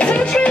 Thank you.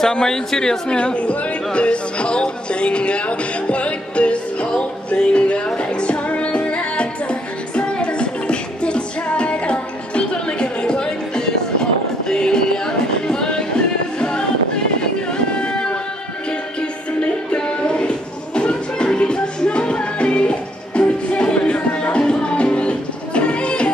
Самое интересное.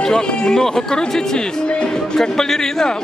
Так много крутитесь, как балерина.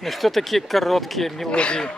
Ну что такие короткие мелодии?